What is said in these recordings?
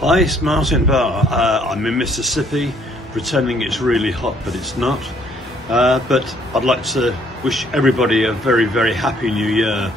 Hi, it's Martin Barre. Uh, I'm in Mississippi, pretending it's really hot, but it's not. Uh, but I'd like to wish everybody a very, very happy new year.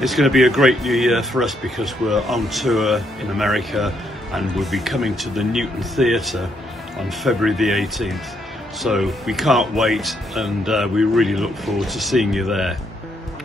It's going to be a great new year for us because we're on tour in America and we'll be coming to the Newton Theatre on February the 18th. So we can't wait and uh, we really look forward to seeing you there.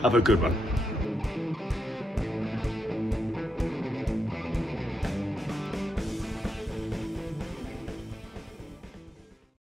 Have a good one.